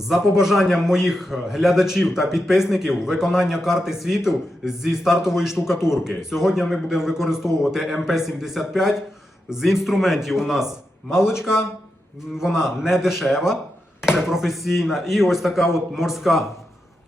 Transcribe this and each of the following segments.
За побажанням моїх глядачів та підписників виконання карти світу зі стартової штукатурки. Сьогодні ми будемо використовувати МП-75. З інструментів у нас малочка, вона не дешева, це професійна. І ось така от морська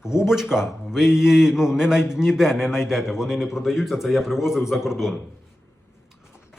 губочка. Ви її ну, не най... ніде не знайдете. Вони не продаються, це я привозив за кордон.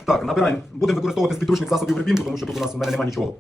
Так, набираємо. Будемо використовувати з підручних засобів грибінку, тому що тут у нас у мене немає нічого.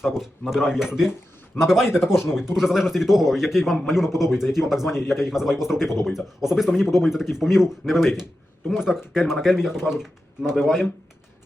Так от, набираю я сюди. Набиваєте також, ну тут уже в залежності від того, який вам малюнок подобається, які вам так звані, як я їх називаю, островки подобаються. Особисто мені подобаються такі в поміру невеликі. Тому ось так кельма на кельмі, як то кажуть, набиваємо.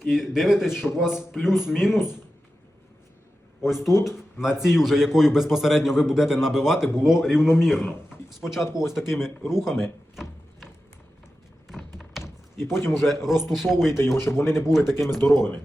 І дивитесь, щоб у вас плюс-мінус ось тут, на цій уже якою безпосередньо ви будете набивати, було рівномірно. Спочатку ось такими рухами. І потім уже розтушовуєте його, щоб вони не були такими здоровими.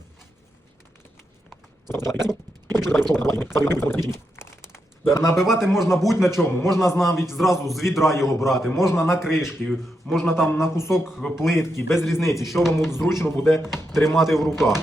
Набивати можна будь на чому. Можна навіть зразу з відра його брати, можна на кришки, можна там на кусок плитки, без різниці, що вам зручно буде тримати в руках.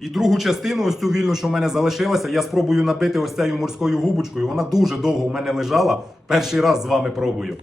І другу частину, ось цю вільну, що в мене залишилася, я спробую набити ось цією морською губочкою. Вона дуже довго в мене лежала. Перший раз з вами пробую.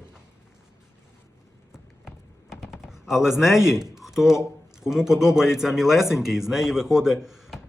Але з неї, хто кому подобається мілесенький, з неї виходить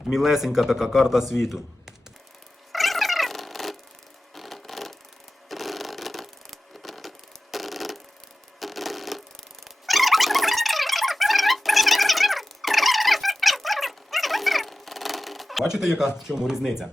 мілесенька така карта світу. Бачите, яка в чому різниця?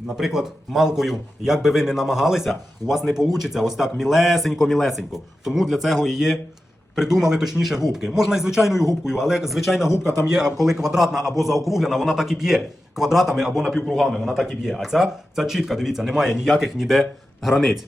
Наприклад, малкою, як би ви не намагалися, у вас не вийде ось так мілесенько-мілесенько. Тому для цього і є. Придумали точніше губки. Можна і звичайною губкою, але звичайна губка там є, коли квадратна або заокруглена, вона так і б'є. Квадратами або напівкругами, вона так і б'є. А ця, ця чітка, дивіться, немає ніяких ніде границь.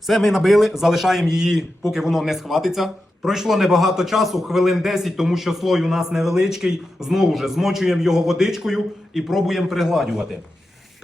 Все, ми набили, залишаємо її, поки воно не схватиться. Пройшло небагато часу, хвилин 10, тому що слой у нас невеличкий. Знову ж змочуємо його водичкою і пробуємо пригладювати.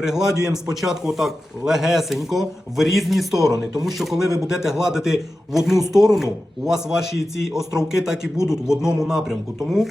Пригладюємо спочатку так легесенько в різні сторони, тому що коли ви будете гладити в одну сторону, у вас ваші ці островки так і будуть в одному напрямку. Тому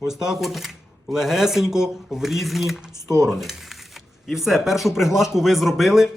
ось так от легесенько в різні сторони. І все, першу приглажку ви зробили.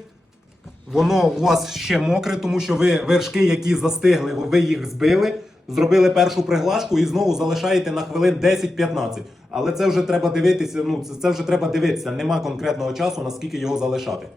Воно у вас ще мокре, тому що ви вершки, які застигли, ви їх збили, зробили першу приглажку і знову залишаєте на хвилин 10-15. Але це вже треба дивитися. Ну це, це вже треба дивитися. Нема конкретного часу, наскільки його залишати.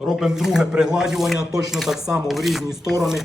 Робимо друге пригладювання, точно так само в різні сторони.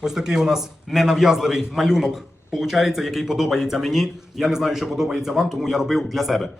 Ось такий у нас ненав'язливий малюнок виходить, який подобається мені. Я не знаю, що подобається вам, тому я робив для себе.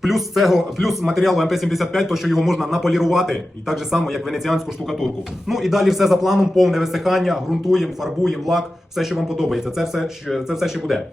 Плюс цього, плюс матеріалу МП-75, то що його можна наполірувати, і так же само, як венеціанську штукатурку. Ну і далі все за планом, повне висихання, ґрунтуємо, фарбуємо, лак, все, що вам подобається. Це все, це все ще буде.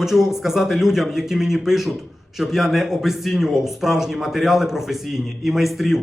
Хочу сказати людям, які мені пишуть, щоб я не обесцінював справжні матеріали професійні і майстрів.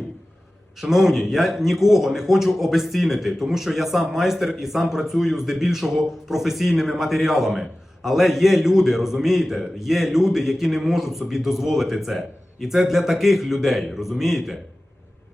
Шановні, я нікого не хочу обесцінити, тому що я сам майстер і сам працюю здебільшого професійними матеріалами. Але є люди, розумієте? Є люди, які не можуть собі дозволити це. І це для таких людей, розумієте?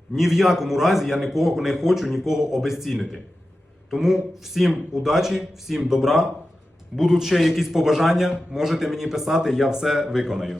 Ні в якому разі я нікого не хочу нікого обесцінити. Тому всім удачі, всім добра. Будуть ще якісь побажання, можете мені писати, я все виконаю.